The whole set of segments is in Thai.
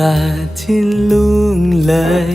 เวลาที่ล่วงเลย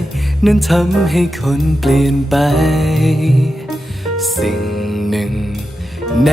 นั้นทำให้คนเปลี่ยนไป สิ่งหนึ่งใน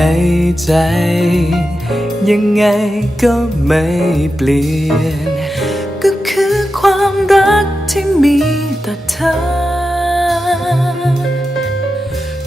ใจ ยังไงก็ไม่เปลี่ยน ก็คือความรักที่มีต่อเธอ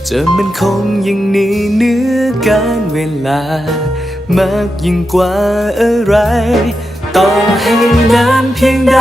จะมันคงยังนีเนื้อการเวลามากยิ่งกว่าอะไร ต่อให้นานเพียงใด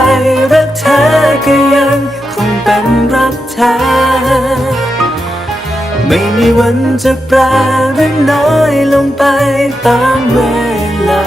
รักเธอก็ยังคงเป็นรักเธอ ไม่มีวันจะแปรหรือน้อยลงไปตามเวลา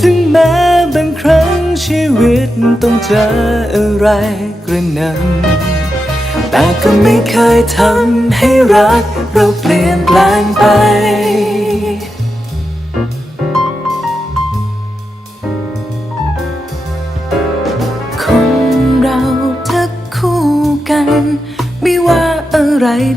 ถึงแม้บางครั้งชีวิตต้องเจออะไรกระหนำแต่ก็ไม่เคยทำให้รักเราเปลี่ยนแปลงไป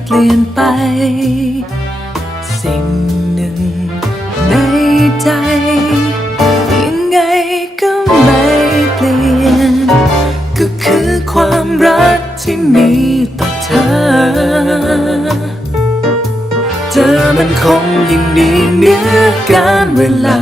เปลี่ยนไป สิ่งหนึ่งในใจ ยังไงก็ไม่เปลี่ยน ก็คือความรักที่มีต่อเธอเจอมันคงยิ่งดีเนื้อการเวลา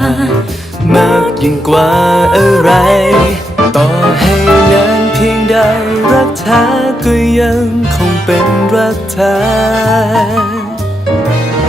มากยิ่งกว่าอะไร ต่อให้นานเพียงใดรักเธอก็ยังคง เป็นรักเธอ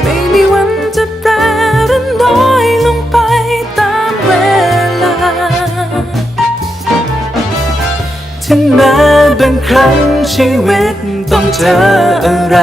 ไม่มีวันจะแปรหรือน้อยลงไปตามเวลา ถึงแม้บางครั้งชีวิตต้องเจออะไร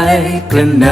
กระหน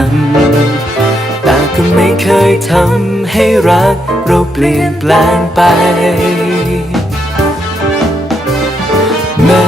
ำแต่ก็ไม่เคยทำให้รักเราเปลี่ยนแปลงไปแม้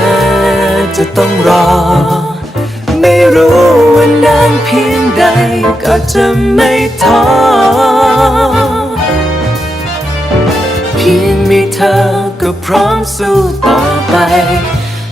จะต้องรอ ไม่รู้ว่านานเพียงใด ก็จะไม่ท้อเพียงมีเธอก็พร้อมสู้ต่อไป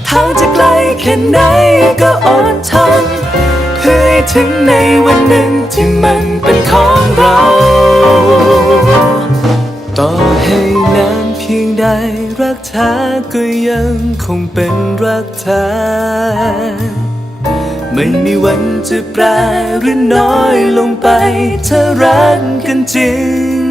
ทางจะไกลแค่ไหนก็อดทนเพื่อให้ถึงในวันหนึ่งที่มันเป็นของเรา ต่อให้นานเพียงใดรักเธอก็ยังคงเป็นรักเธอ ไม่มีวันจะแปรหรือน้อยลงไปถ้ารักกันจริง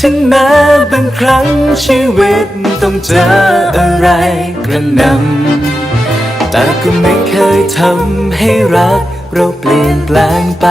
ถึงแม้บางครั้งชีวิตต้องเจออะไรกระนำแต่ก็ไม่เคยทำให้รักเราเปลี่ยนแปลงไป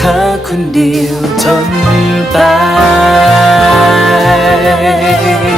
เธอคนเดียวจนตาย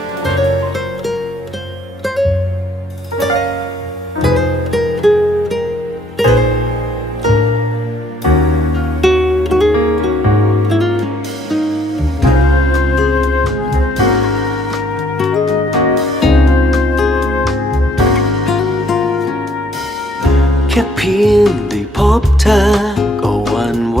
ก็วันไหว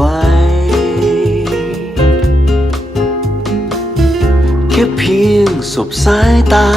แค่เพียงสบสายตา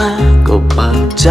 ก็ปักใจ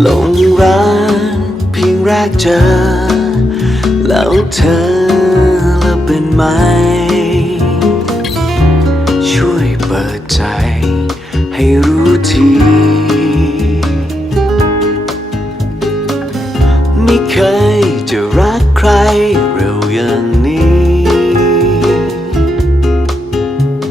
หลงรักเพียงแรกเจอ แล้วเธอละเป็นไหม ช่วยเปิดใจให้รู้ที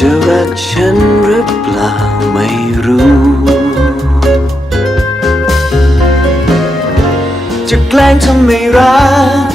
จะรักฉันหรือเปล่าไม่รู้ จะแกล้งทำไม่รัก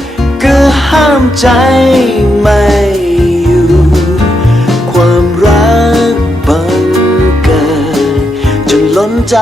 ก็ห้ามใจไม่อยู่ ความรักบังเกิดจนล้นใจ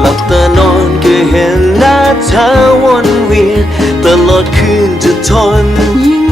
หลับตานอนก็เห็นหน้าเธอวนเวียนตลอดคืนจะทนยิ่ง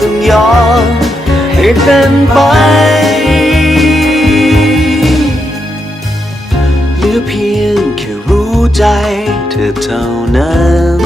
ต้องยอมให้เป็นไปหรือเพียงแค่รู้ใจเธอเท่านั้น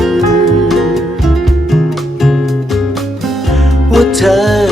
ว่าเธอ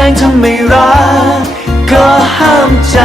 แกล้งทำไม่รัก ก็ห้ามใจ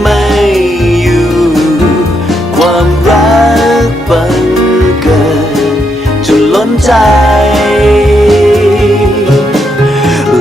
ไม่อยู่ ความรักบังเกิดจนล้นใจ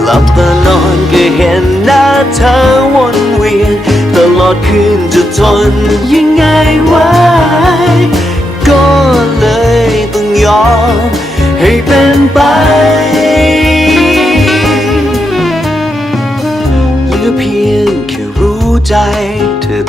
หลับตานอนก็เห็นหน้าเธอวนเวียน ตลอดคืนจะทนยังไงไหวก็เลยต้องยอม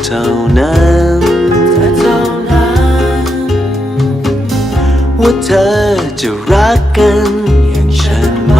เธอเท่านั้นว่าเธอจะรักกันอย่างฉันไหม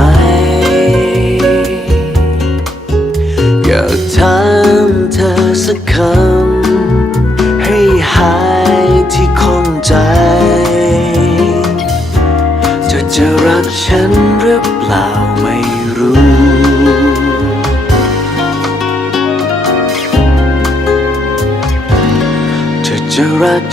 อยากถามเธอสักคำ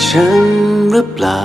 ฉันหรือเปล่า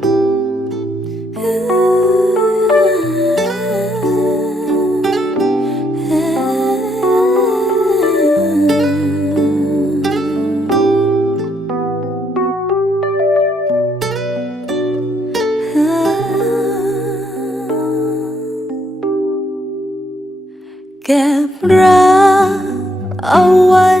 เอ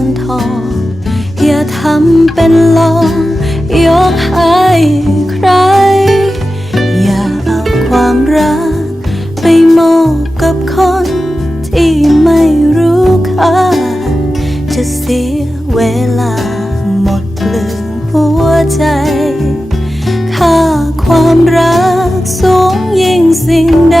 ความรักสูงยิ่งสิ่งใด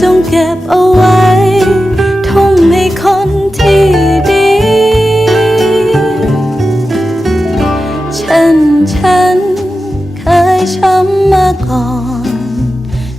จงเก็บเอาไว้ ทุ่มให้คนที่ดีฉันฉันเคยช้ำมาก่อน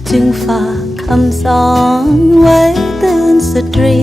จึงฝากคำสอนไว้เตือนสตรี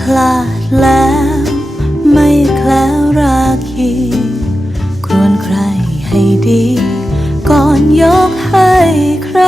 พลาดแล้ว ยกให้ใคร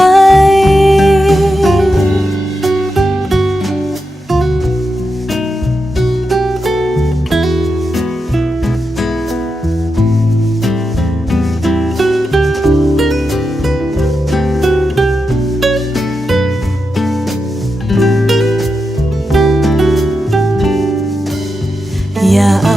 อย่า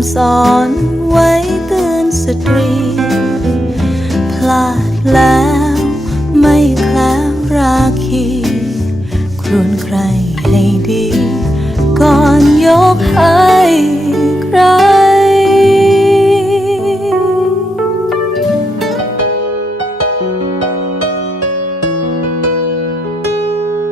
ำสอนไว้เตือนสตรี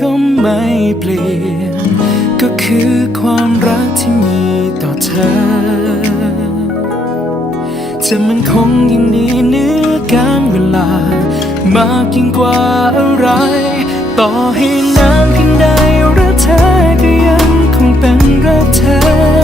ก็ไม่เปลี่ยน ก็คือความรักที่มีต่อเธอ จะมันคงยิ่งดีเนื้อการเวลา มากยิ่งกว่าอะไร ต่อให้นานเพียงใดรักเธอก็ยังคงเป็นรักเธอ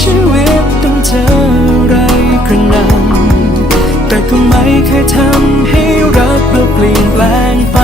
ชีวิตต้องเจออะไรกระหน่ำแต่ก็ไม่เคยทำให้รักเราเปลี่ยนแปลงไป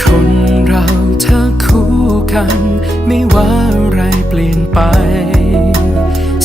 คนเราถ้าคู่กันไม่ว่าอะไรเปลี่ยนไป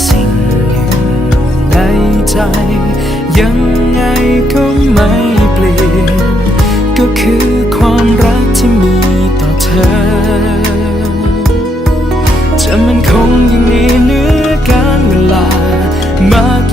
สิ่งหนึ่งในใจ ยังไงก็ไม่เปลี่ยน ก็คือ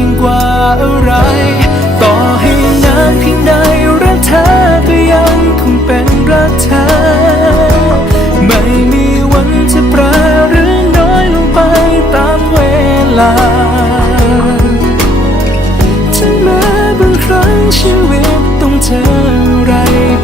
ยิ่งกว่าอะไร ต่อให้นานเพียงใดรักเธอก็ยังคงเป็นรักเธอ ไม่มีวันจะแปรหรือน้อยลงไปตามเวลาถึงแม้บางครั้งชีวิตต้องเจออะไร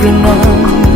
กระหน่ำ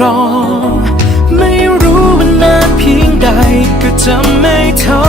รอ ไม่รู้ว่านานเพียงใดก็จะไม่ท้อ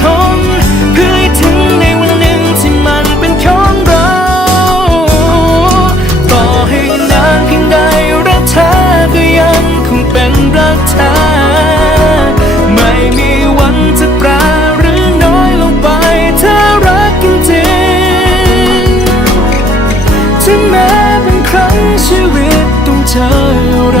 ธออะไร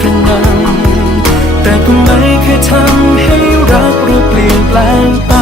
กระหน่นแต่ก็ไม่เคยทำให้รักเราเปลี่ยนแปลงไป